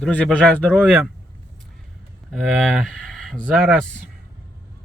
Друзі, бажаю здоров'я. Е, зараз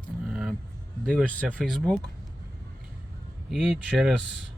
е, дивишся Facebook і через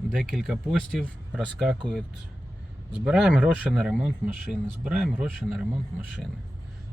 декілька постів розскакують. Збираємо гроші на ремонт машини, збираємо гроші на ремонт машини.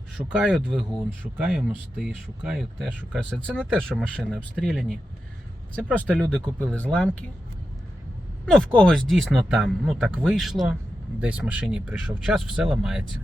Шукаю двигун, шукаю мости, шукаю те, шукаю все. Це не те, що машини обстріляні. Це просто люди купили зламки. Ну, в когось дійсно там, ну так вийшло, десь в машині прийшов час, все ламається.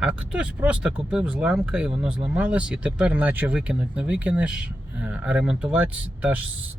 А хтось просто купив зламка і воно зламалось, і тепер, наче викинуть не викинеш, е, а ремонтувати та ж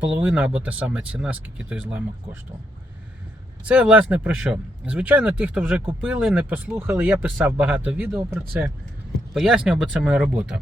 половина або та сама ціна, скільки той зламок коштував. Це, власне, про що? Звичайно, ті, хто вже купили, не послухали, я писав багато відео про це, пояснював, бо це моя робота.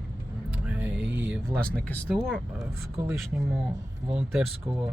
Е, І власник СТО е, в колишньому волонтерського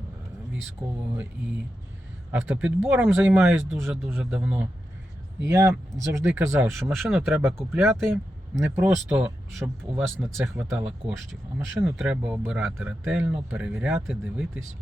військового і автопідбором займаюсь дуже-дуже давно. Я завжди казав, що машину треба купляти не просто, щоб у вас на це хватало коштів, а машину треба обирати ретельно, перевіряти, дивитись.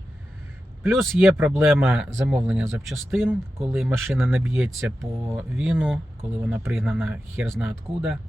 Плюс є проблема замовлення запчастин, коли машина не б'ється по віну, коли вона пригнана хер зна откуда,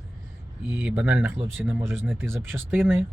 і банально хлопці не можуть знайти запчастини.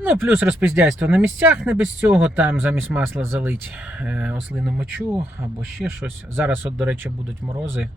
Ну, плюс розпиздяйство на місцях, не без цього, там замість масла залить е, ослину мочу або ще щось. Зараз, от, до речі, будуть морози.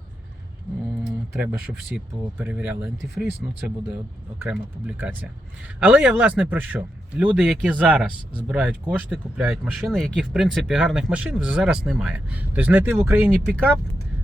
Треба, щоб всі перевіряли антифріз, ну це буде окрема публікація. Але я власне про що? Люди, які зараз збирають кошти, купляють машини, яких в принципі гарних машин вже зараз немає. Тобто знайти в Україні пікап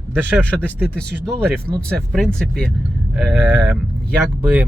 дешевше 10 тисяч доларів, ну це в принципі е, якби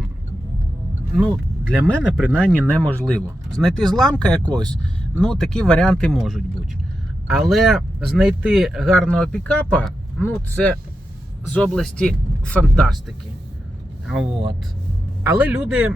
ну, для мене принаймні неможливо. Знайти зламка якогось, ну такі варіанти можуть бути. Але знайти гарного пікапа, ну це з області фантастики. От. Але люди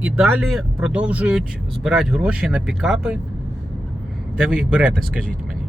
і далі продовжують збирати гроші на пікапи. Де ви їх берете, скажіть мені.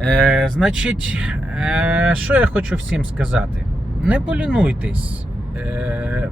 Е, значить, е, що я хочу всім сказати? Не полінуйтесь. Е,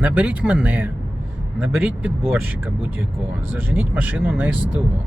наберіть мене, наберіть підборщика будь-якого, заженіть машину на СТО.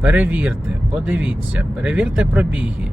Перевірте, подивіться, перевірте пробіги.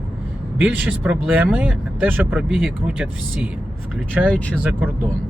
Більшість проблеми те, що пробіги крутять всі, включаючи за кордон.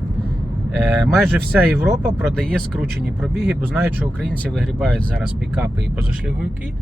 Е, майже вся Європа продає скручені пробіги, бо знають, що українці вигрібають зараз пікапи і позашліговики.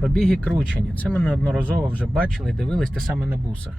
Пробіги кручені. Це ми неодноразово вже бачили, дивились те саме на бусах.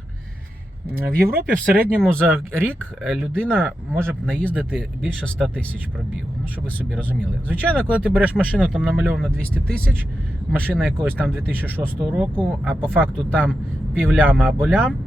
В Європі в середньому за рік е, людина може наїздити більше 100 тисяч пробігу. Ну, щоб ви собі розуміли. Звичайно, коли ти береш машину, там намальовано 200 тисяч, машина якогось там 2006 року, а по факту там пів ляма або лям,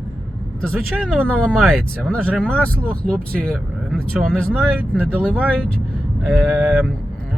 то звичайно вона ламається. Вона жре масло, хлопці е, цього не знають, не доливають. Е,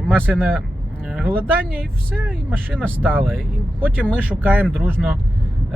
масляне голодання і все, і машина стала. І потім ми шукаємо дружно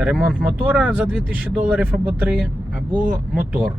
ремонт мотора за 2000 доларів або 3, або мотор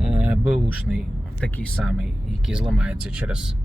е, беушний, такий самий, який зламається через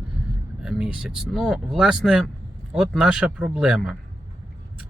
місяць. Ну, власне, от наша проблема,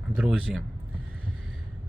друзі.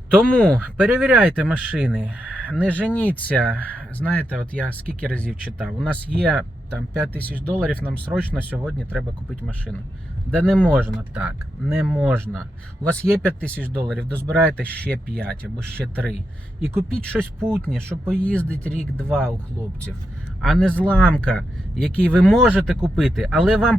Тому перевіряйте машини, не женіться. Знаєте, от я скільки разів читав, у нас є там 5 тисяч доларів, нам срочно сьогодні треба купити машину. Да не можна так, не можна. У вас є 5 тисяч доларів, дозбирайте ще 5 або ще 3. І купіть щось путнє, що поїздить рік-два у хлопців, а не зламка, який ви можете купити, але вам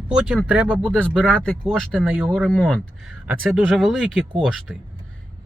потім треба буде збирати кошти на його ремонт. А це дуже великі кошти.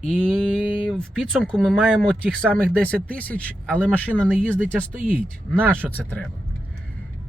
І в підсумку ми маємо тих самих 10 тисяч, але машина не їздить, а стоїть. Нащо це треба?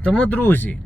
Тому, друзі,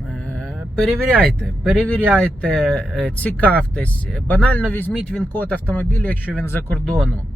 е, перевіряйте, перевіряйте, е, цікавтесь. Банально візьміть він код автомобіля, якщо він за кордону.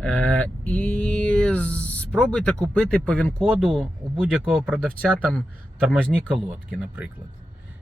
Е, І спробуйте купити по він-коду у будь-якого продавця там тормозні колодки, наприклад.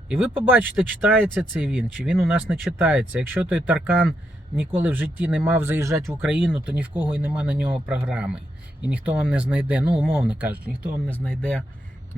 І ви побачите, читається цей він, чи він у нас не читається. Якщо той таркан ніколи в житті не мав заїжджати в Україну, то ні в кого і нема на нього програми. І ніхто вам не знайде, ну умовно кажучи, ніхто вам не знайде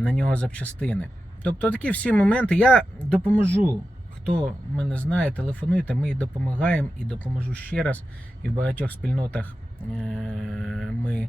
на нього запчастини. Тобто такі всі моменти я допоможу. Хто мене знає, телефонуйте, ми допомагаємо і допоможу ще раз. І в багатьох спільнотах е, ми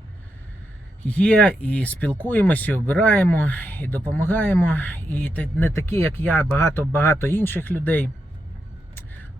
є і спілкуємося, і обираємо, і допомагаємо. І не такі, як я, багато-багато інших людей.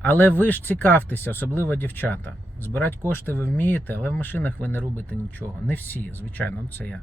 Але ви ж цікавтеся, особливо дівчата. Збирати кошти ви вмієте, але в машинах ви не робите нічого. Не всі, звичайно, ну це я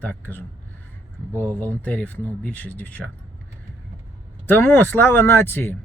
так кажу. Бо волонтерів ну, більшість дівчат. Тому слава нації!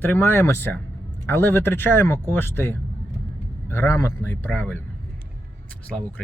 Тримаємося, але витрачаємо кошти грамотно і правильно. Слава Україні!